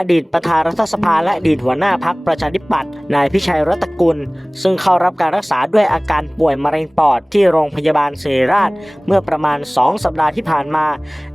อดีตประธานรัฐสภาและอดีตหัวหน้าพักประชาธิปัตย์นายพิชัยรัตกุล ซึ่งเข้ารับการรักษาด้วยอาการป่วยมะเร็งปอดที่โรงพยาบาลศิริราช เมื่อประมาณ 2 สัปดาห์ที่ผ่านมา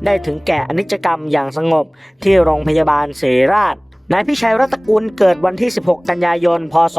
ได้ถึงแก่อนิจกรรมอย่างสงบที่โรงพยาบาลศิริราชนายพิชัยรัตกุลเกิดวันที่ 16 กันยายน พศ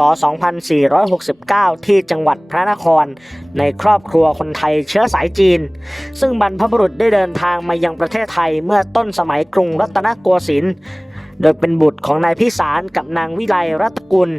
2469 ที่จังหวัดพระนคร ในครอบครัวคนไทยเชื้อสายจีน ซึ่งบรรพบุรุษได้เดินทางมายังประเทศไทยเมื่อต้นสมัยกรุงรัตนโกสินทร์ โดยเป็นบุตรของนายพิสารกับนางวิไลรัตกุล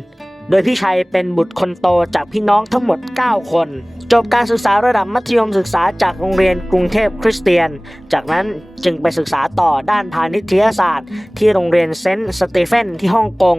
โดยพี่ชัยเป็นบุตรคนโตจากพี่น้องทั้งหมด 9 คน จบการศึกษาระดับมัธยมศึกษาจากโรงเรียนกรุงเทพคริสเตียน จากนั้นจึงไปศึกษาต่อด้านพาณิชยศาสตร์ ที่โรงเรียนเซนต์สเตเฟนที่ฮ่องกง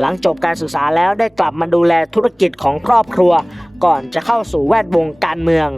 หลังจบการศึกษาแล้วได้กลับมาดูแลธุรกิจของครอบครัว ก่อนจะเข้าสู่แวดวงการเมือง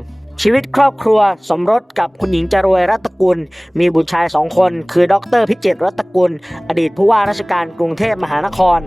ชีวิตครอบครัวสมรสกับคุณหญิงจรวยรัตกุล มีบุตรชายสองคน คือ ดรพิจิตรรัตกุล อดีตผู้ว่าราชการกรุงเทพมหานคร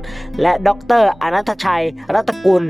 และดรอนัทชัย รัตกุล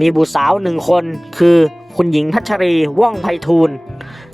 มีบุตรสาวหนึ่งคน คือคุณหญิงพัชรีว่องไพฑูรย์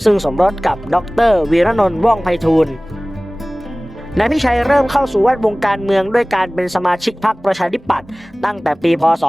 ซึ่งสมรสกับดรวีรนนท์ว่องไพฑูรย์ นายพิชัยเริ่มเข้าสู่แวดวงการเมืองด้วยการเป็นสมาชิกพรรคประชาธิปัตย์ตั้งแต่ปี พศ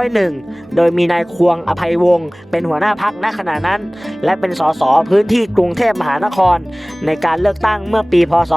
2501 โดยมีนายควงอภัยวงศ์เป็นหัวหน้าพรรคณขณะนั้น และเป็นสสพื้นที่กรุงเทพมหานคร ในการเลือกตั้งเมื่อปี พศ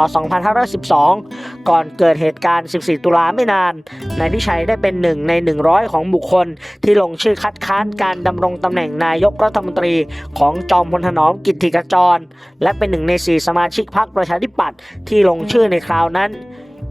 2512 ก่อนเกิดเหตุการณ์ 14 ตุลาไม่นานนายพิชัยได้เป็นหนึ่งใน 100 ของบุคคล ที่ลงชื่อคัดค้านการดำรงตำแหน่งนายกรัฐมนตรีของจอมพลถนอมกิตติกจร และเป็นหนึ่งใน 4 สมาชิกพรรคประชาธิปัตย์ที่ลงชื่อในคราวนั้น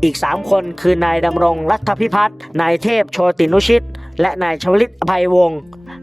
อีก 3 คนคือนายดำรงรัฐพิพัฒน์นายเทพโชตินุชิต และนายชวลิตอภัยวงศ์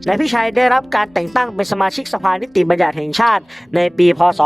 นายพิชัยได้รับการแต่งตั้งเป็นสมาชิกสภานิติบัญญัติแห่งชาติ ในปี พศ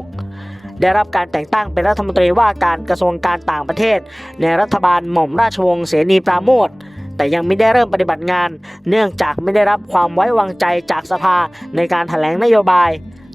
2516 ได้รับการแต่งตั้งเป็นรัฐมนตรีว่าการกระทรวงการต่างประเทศ ในรัฐบาลหม่อมราชวงศ์เสนีปราโมทแต่ยังไม่ได้เริ่มปฏิบัติงาน เนื่องจากไม่ได้รับความไว้วางใจจากสภาในการแถลงนโยบาย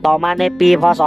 ต่อมาในปี พศ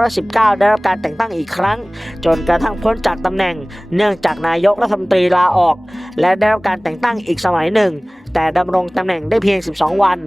2519 ได้รับการแต่งตั้งอีกครั้ง จนกระทั่งพ้นจากตำแหน่ง เนื่องจากนายกรัฐมนตรีลาออก และได้รับการแต่งตั้งอีกสมัยหนึ่ง แต่ดำรงตำแหน่งได้เพียง 12 วัน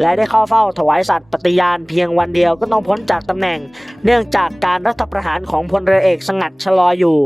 และได้เข้าเฝ้าถวายสัตย์ปฏิญาณเพียงวันเดียวก็ต้องพ้นจากตำแหน่ง เนื่องจากการรัฐประหารของพลเรือเอกสงัดชะลออยู่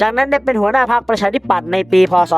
จากนั้นได้เป็นหัวหน้าพรรคประชาธิปัตย์ในปี พศ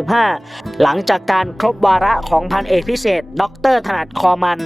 2525 หลังจากการครบวาระของพันเอกพิเศษ ดร ถนัดคอมัน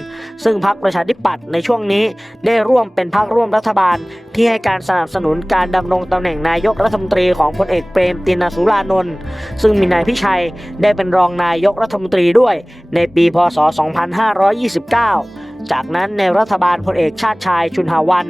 ซึ่งพรรคประชาธิปัตย์ในช่วงนี้ได้ร่วมเป็นพรรคร่วมรัฐบาล ที่ให้การสนับสนุนการดำรงตำแหน่งนายกรัฐมนตรีของพลเอกเปรมตินสุรานนท์ซึ่งมีนายพิชัยได้เป็นรองนายกรัฐมนตรีด้วย ในปีพศ 2529 จากนั้นในรัฐบาลพลเอกชาติชายชุนหาวัน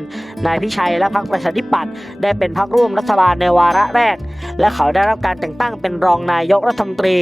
นายพิชัยและพรรคประชาธิปัตย์ได้เป็นพรรคร่วมรัฐบาลในวาระแรก และเขาได้รับการแต่งตั้งเป็นรองนายกรัฐมนตรี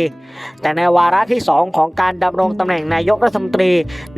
แต่ในวาระที่ 2 ของการดำรงตำแหน่งนายกรัฐมนตรี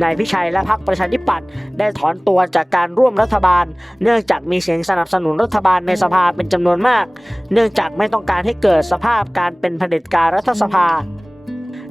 นายพิชัยและพรรคประชาธิปัตย์ได้ถอนตัวจากการร่วมรัฐบาล เนื่องจากมีเสียงสนับสนุนรัฐบาลในสภาเป็นจำนวนมาก เนื่องจากไม่ต้องการให้เกิดสภาพการเป็นเผด็จการรัฐสภา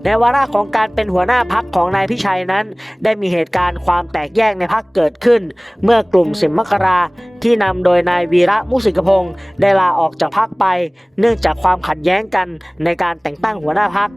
ในวาระของการเป็นหัวหน้าพักของนายพิชัยนั้น ได้มีเหตุการณ์ความแตกแยกในพักเกิดขึ้น เมื่อกลุ่มสิมมกราที่นำโดยนายวีระมุสิกพงศ์ได้ลาออกจากพักไป เนื่องจากความขัดแย้งกันในการแต่งตั้งหัวหน้าพัก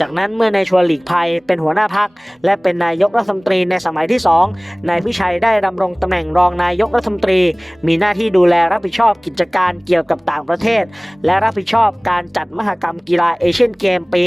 จากนั้นเมื่อนายชวนหลีกภัยเป็นหัวหน้าพัก และเป็นนายกรัฐมนตรีในสมัยที่สองนายพิชัยได้ดำรงตำแหน่งรองนายกรัฐมนตรี มีหน้าที่ดูแลรับผิดชอบกิจการเกี่ยวกับต่างประเทศ และรับผิดชอบการจัดมหกรรมกีฬาเอเชียนเกมปี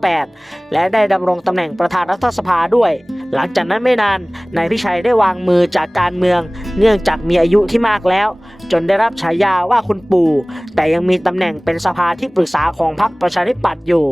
1998 และได้ดำรงตำแหน่งประธานรัฐสภาด้วย หลังจากนั้นไม่นานนายพิชัยได้วางมือจากการเมือง เนื่องจากมีอายุที่มากแล้ว จนได้รับฉายาว่าคุณปู่ แต่ยังมีตำแหน่งเป็นสภาที่ปรึกษาของพรรคประชาธิปัตย์อยู่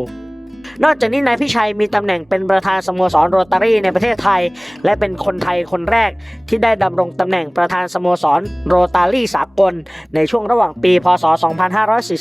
นอกจากนี้นายพิชัยมีตำแหน่งเป็นประธานสโมสรโรตารี่ในประเทศไทย และเป็นคนไทยคนแรกที่ได้ดำรงตำแหน่งประธานสโมสรโรตารี่สากล ในช่วงระหว่างปี พศ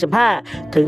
2545 ถึง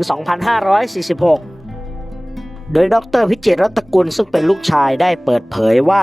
2546โดยดรพิจิตรรัตกุลซึ่งเป็นลูกชายได้เปิดเผยว่า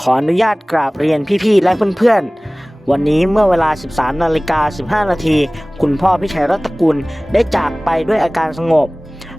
ขออนุญาตกราบเรียนพี่ๆและเพื่อนๆ วันนี้เมื่อเวลา 13นาฬิกา15 นาที คุณพ่อพิชัยรัตกุลได้จากไปด้วยอาการสงบ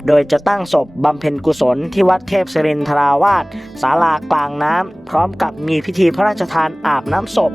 โดยจะตั้งศพบำเพ็ญกุศลที่วัดเทพศรินทราวาสศาลากลางน้ำพร้อมกับมีพิธีพระราชทานอาบน้ำศพ